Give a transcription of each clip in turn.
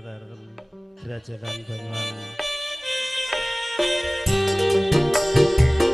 Dararken Derajatan Banyuwangi.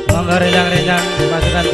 Monggo rencang-rencang pasukan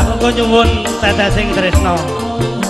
Aku nyuwun tetesing tresno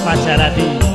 masyarakat.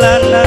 La la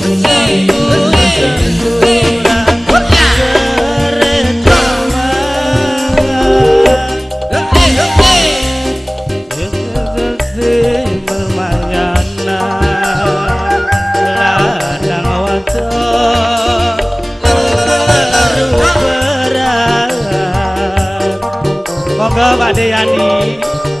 Ogo Adeyani.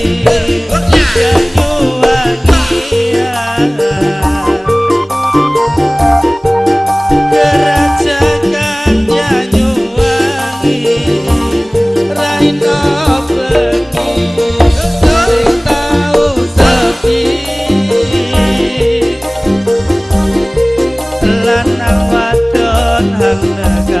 Eh,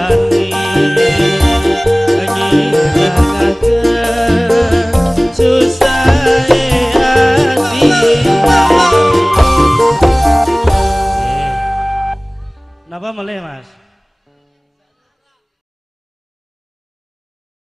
Napa melih Mas?